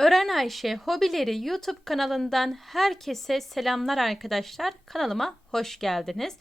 Ören Ayşe Hobileri YouTube kanalından herkese selamlar arkadaşlar. Kanalıma hoş geldiniz.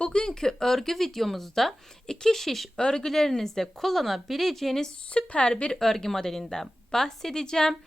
Bugünkü örgü videomuzda iki şiş örgülerinizde kullanabileceğiniz süper bir örgü modelinden bahsedeceğim.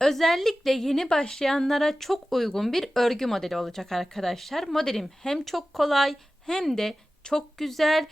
Özellikle yeni başlayanlara çok uygun bir örgü modeli olacak arkadaşlar. Modelim hem çok kolay hem de çok güzel,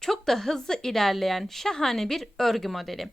çok da hızlı ilerleyen şahane bir örgü modeli.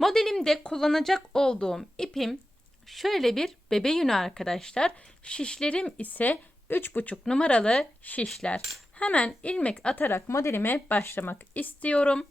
Modelimde kullanacak olduğum ipim şöyle bir bebe yünü arkadaşlar. Şişlerim ise 3,5 numaralı şişler. Hemen ilmek atarak modelime başlamak istiyorum.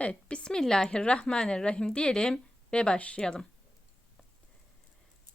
Evet, Bismillahirrahmanirrahim diyelim ve başlayalım.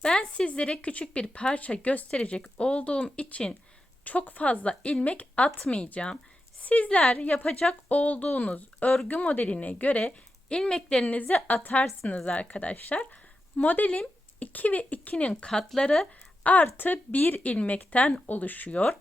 Ben sizlere küçük bir parça gösterecek olduğum için çok fazla ilmek atmayacağım. Sizler yapacak olduğunuz örgü modeline göre ilmeklerinizi atarsınız arkadaşlar. Modelim 2 ve 2'nin katları artı 1 ilmekten oluşuyor.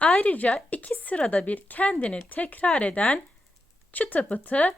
Ayrıca iki sırada bir kendini tekrar eden çıtı pıtı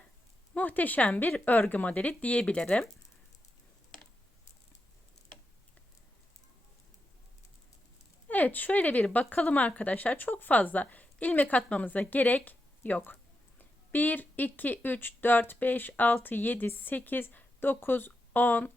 muhteşem bir örgü modeli diyebilirim. Evet şöyle bir bakalım arkadaşlar. Çok fazla ilmek atmamıza gerek yok. 1, 2, 3, 4, 5, 6, 7, 8, 9, 10,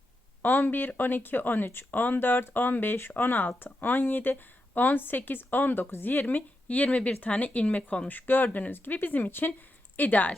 11, 12, 13, 14, 15, 16, 17, 18, 19, 20, 21 tane ilmek olmuş. Gördüğünüz gibi bizim için ideal.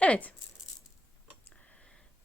Evet.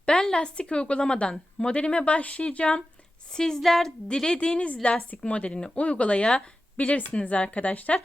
Ben lastik uygulamadan modelime başlayacağım. Sizler dilediğiniz lastik modelini uygulayabilirsiniz arkadaşlar.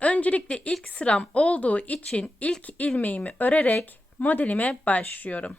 Öncelikle ilk sıram olduğu için ilk ilmeğimi örerek modelime başlıyorum.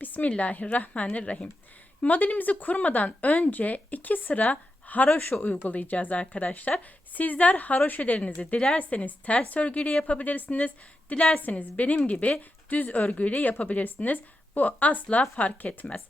Bismillahirrahmanirrahim. Modelimizi kurmadan önce iki sıra haroşa uygulayacağız arkadaşlar. Sizler haroşelerinizi dilerseniz ters örgüyle yapabilirsiniz. Dilerseniz benim gibi düz örgüyle yapabilirsiniz. Bu asla fark etmez.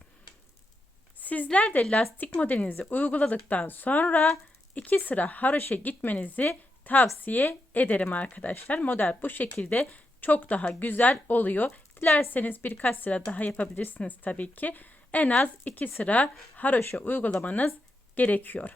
Sizler de lastik modelinizi uyguladıktan sonra iki sıra haroşa gitmenizi tavsiye ederim arkadaşlar. Model bu şekilde çok daha güzel oluyor. Dilerseniz birkaç sıra daha yapabilirsiniz tabii ki. En az iki sıra haroşa uygulamanız gerekiyor.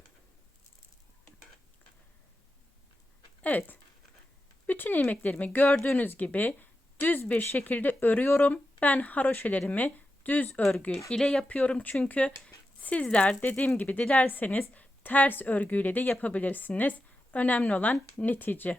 Evet. Bütün ilmeklerimi gördüğünüz gibi düz bir şekilde örüyorum. Ben haroşelerimi düz örgü ile yapıyorum çünkü sizler dediğim gibi dilerseniz ters örgüyle de yapabilirsiniz. Önemli olan netice.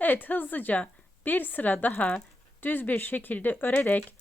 Evet hızlıca bir sıra daha düz bir şekilde örerek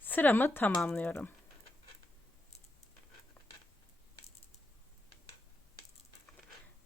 sıramı tamamlıyorum.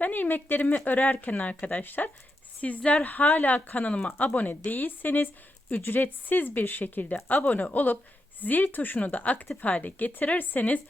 Ben ilmeklerimi örerken arkadaşlar sizler hala kanalıma abone değilseniz ücretsiz bir şekilde abone olup zil tuşunu da aktif hale getirirseniz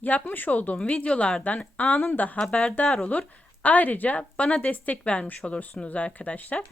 yapmış olduğum videolardan anında haberdar olur. Ayrıca bana destek vermiş olursunuz arkadaşlar.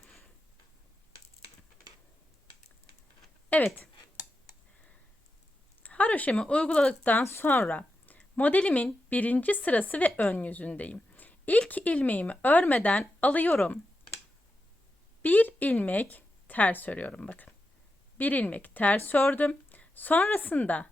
Evet. Haroşemi uyguladıktan sonra modelimin birinci sırası ve ön yüzündeyim. İlk ilmeğimi örmeden alıyorum. Bir ilmek ters örüyorum bakın. Bir ilmek ters ördüm. Sonrasında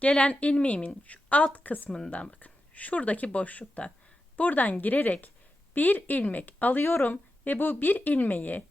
gelen ilmeğimin şu alt kısmından bakın. Şuradaki boşluktan buradan girerek bir ilmek alıyorum ve bu bir ilmeği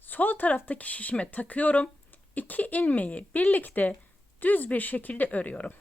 sol taraftaki şişime takıyorum. İki ilmeği birlikte düz bir şekilde örüyorum.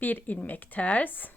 Bir ilmek ters.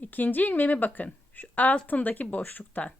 İkinci ilmeğimi bakın. Şu altındaki boşluktan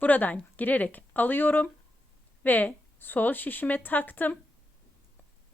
buradan girerek alıyorum ve sol şişime taktım.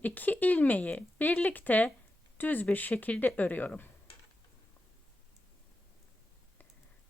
İki ilmeği birlikte düz bir şekilde örüyorum.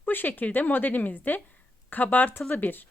Bu şekilde modelimizde kabartılı bir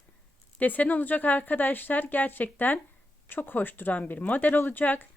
desen olacak arkadaşlar. Gerçekten çok hoş duran bir model olacak.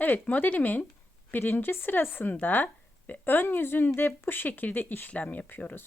Evet modelimin birinci sırasında ve ön yüzünde bu şekilde işlem yapıyoruz.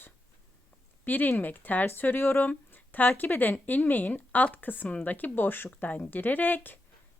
Bir ilmek ters örüyorum. Takip eden ilmeğin alt kısmındaki boşluktan girerek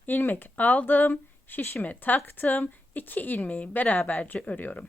ilmek aldım, şişime taktım. iki ilmeği beraberce örüyorum.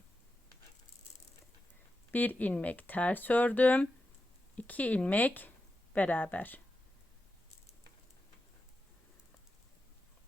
Bir ilmek ters ördüm. 2 ilmek beraber.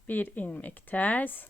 Bir ilmek ters.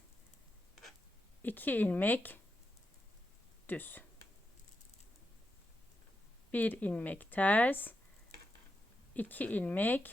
2 ilmek düz. Bir ilmek ters. 2 ilmek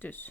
düz.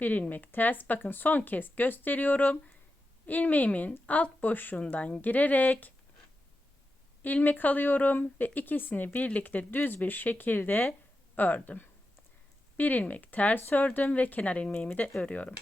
Bir ilmek ters. Bakın son kez gösteriyorum. İlmeğimin alt boşluğundan girerek ilmek alıyorum ve ikisini birlikte düz bir şekilde ördüm. Bir ilmek ters ördüm ve kenar ilmeğimi de örüyorum.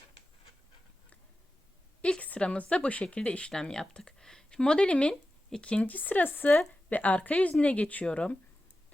İlk sıramızda bu şekilde işlem yaptık. Şimdi modelimin ikinci sırası ve arka yüzüne geçiyorum.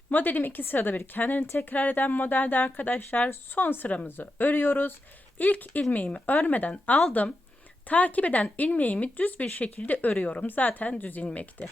Modelim iki sırada bir kendini tekrar eden modelde arkadaşlar. Son sıramızı örüyoruz. İlk ilmeğimi örmeden aldım. Takip eden ilmeğimi düz bir şekilde örüyorum. Zaten düz ilmekti.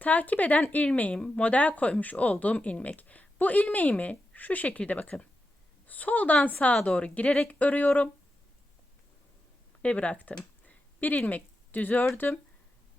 Takip eden ilmeğim model koymuş olduğum ilmek. Bu ilmeğimi şu şekilde bakın. Soldan sağa doğru girerek örüyorum. Ve bıraktım. Bir ilmek düz ördüm.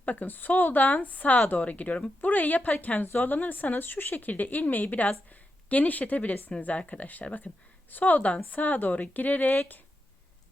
Bakın soldan sağa doğru giriyorum. Burayı yaparken zorlanırsanız şu şekilde ilmeği biraz genişletebilirsiniz arkadaşlar. Bakın soldan sağa doğru girerek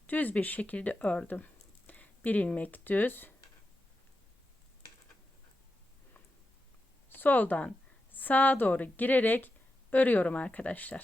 düz bir şekilde ördüm. Bir ilmek düz. Soldan sağa doğru girerek örüyorum arkadaşlar.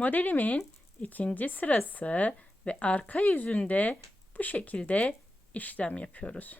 Modelimin ikinci sırası ve arka yüzünde bu şekilde işlem yapıyoruz.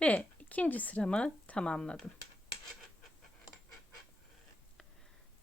Ve ikinci sıramı tamamladım.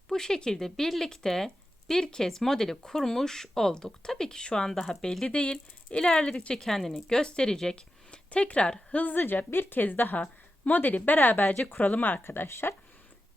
Bu şekilde birlikte bir kez modeli kurmuş olduk. Tabii ki şu an daha belli değil. İlerledikçe kendini gösterecek. Tekrar hızlıca bir kez daha modeli beraberce kuralım arkadaşlar.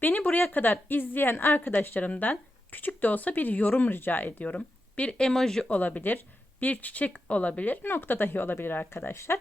Beni buraya kadar izleyen arkadaşlarımdan küçük de olsa bir yorum rica ediyorum. Bir emoji olabilir, bir çiçek olabilir, nokta dahi olabilir arkadaşlar.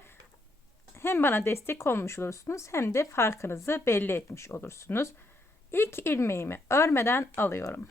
Hem bana destek olmuş olursunuz hem de farkınızı belli etmiş olursunuz. İlk ilmeğimi örmeden alıyorum.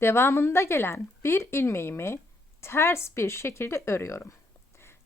Devamında gelen bir ilmeğimi ters bir şekilde örüyorum.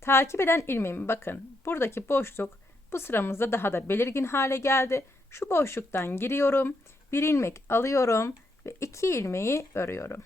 Takip eden ilmeğimi bakın buradaki boşluk bu sıramızda daha da belirgin hale geldi. Şu boşluktan giriyorum. Bir ilmek alıyorum ve iki ilmeği örüyorum.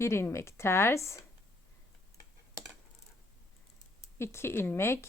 Bir ilmek ters. iki ilmek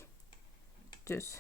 düz.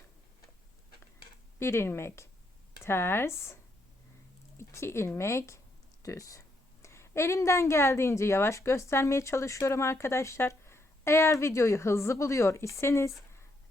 Bir ilmek ters, 2 ilmek düz. Elimden geldiğince yavaş göstermeye çalışıyorum arkadaşlar. Eğer videoyu hızlı buluyor iseniz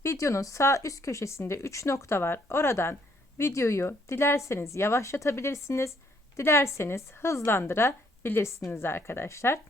videonun sağ üst köşesinde 3 nokta var. Oradan videoyu dilerseniz yavaşlatabilirsiniz. Dilerseniz hızlandırabilirsiniz arkadaşlar.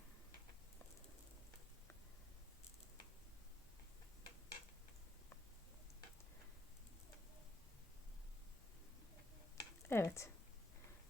Evet.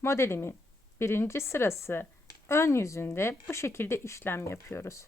Modelimin birinci sırası ön yüzünde bu şekilde işlem yapıyoruz.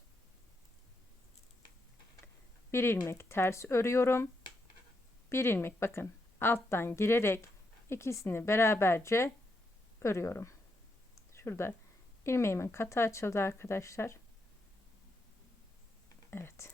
Bir ilmek ters örüyorum. Bir ilmek bakın alttan girerek ikisini beraberce örüyorum. Şurada ilmeğimin katı açıldı arkadaşlar. Evet.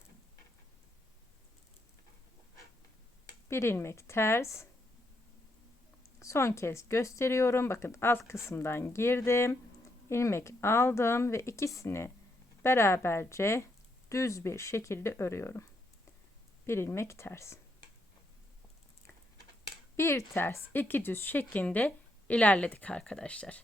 Bir ilmek ters Son kez gösteriyorum. Bakın alt kısımdan girdim. ilmek aldım ve ikisini beraberce düz bir şekilde örüyorum. Bir ilmek ters. Bir ters, iki düz şeklinde ilerledik arkadaşlar.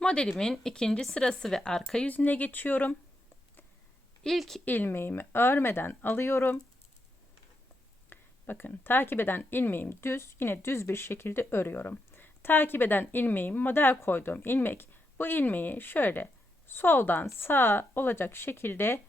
Modelimin ikinci sırası ve arka yüzüne geçiyorum. İlk ilmeğimi örmeden alıyorum. Bakın takip eden ilmeğim düz. Yine düz bir şekilde örüyorum. Takip eden ilmeğim model koyduğum ilmek. Bu ilmeği şöyle soldan sağa olacak şekilde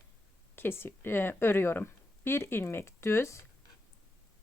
kesip e, örüyorum. Bir ilmek düz.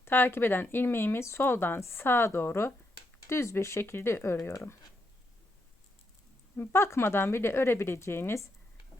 Takip eden ilmeğimi soldan sağa doğru düz bir şekilde örüyorum. bakmadan bile örebileceğiniz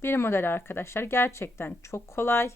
bir model arkadaşlar. Gerçekten çok kolay.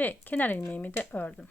Ve kenar ilmeğimi de ördüm.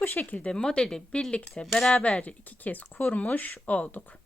Bu şekilde modeli birlikte beraberce iki kez kurmuş olduk.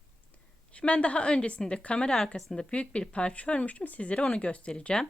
Şimdi ben daha öncesinde kamera arkasında büyük bir parça örmüştüm. Sizlere onu göstereceğim.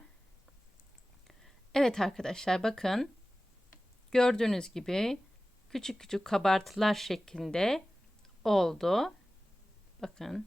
Evet arkadaşlar bakın. Gördüğünüz gibi küçük küçük kabartılar şeklinde oldu. Bakın.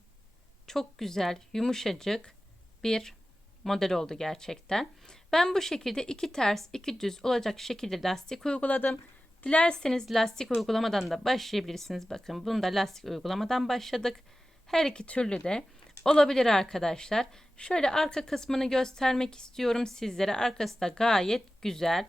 Çok güzel, yumuşacık bir model oldu gerçekten. Ben bu şekilde iki ters iki düz olacak şekilde lastik uyguladım. Dilerseniz lastik uygulamadan da başlayabilirsiniz. Bakın bunu da lastik uygulamadan başladık. Her iki türlü de olabilir arkadaşlar. Şöyle arka kısmını göstermek istiyorum sizlere. Arkası da gayet güzel.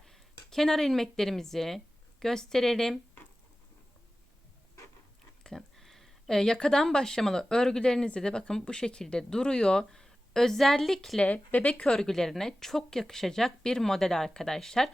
Kenar ilmeklerimizi gösterelim. Bakın. Ee, yakadan başlamalı örgülerinizde de bakın bu şekilde duruyor. Özellikle bebek örgülerine çok yakışacak bir model arkadaşlar.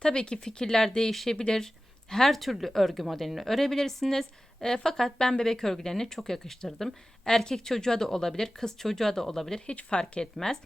Tabii ki fikirler değişebilir. Her türlü örgü modelini örebilirsiniz. E, fakat ben bebek örgülerini çok yakıştırdım. Erkek çocuğa da olabilir, kız çocuğa da olabilir. Hiç fark etmez.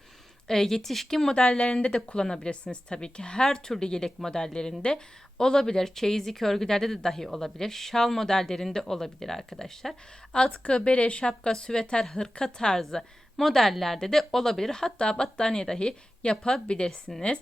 E, yetişkin modellerinde de kullanabilirsiniz tabii ki. Her türlü yelek modellerinde olabilir. Çeyizlik örgülerde de dahi olabilir. Şal modellerinde olabilir arkadaşlar. Atkı, bere, şapka, süveter, hırka tarzı modellerde de olabilir. Hatta battaniye dahi yapabilirsiniz.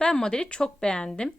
Ben modeli çok beğendim.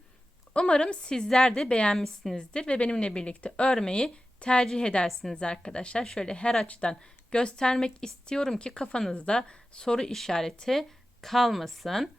Umarım sizler de beğenmişsinizdir ve benimle birlikte örmeyi tercih edersiniz arkadaşlar. Şöyle her açıdan göstermek istiyorum ki kafanızda soru işareti kalmasın.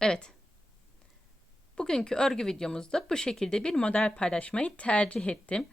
Evet. Bugünkü örgü videomuzda bu şekilde bir model paylaşmayı tercih ettim.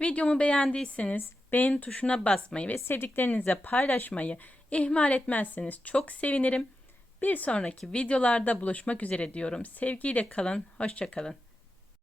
Videomu beğendiyseniz beğen tuşuna basmayı ve sevdiklerinizle paylaşmayı ihmal etmezseniz çok sevinirim. Bir sonraki videolarda buluşmak üzere diyorum. Sevgiyle kalın, hoşçakalın.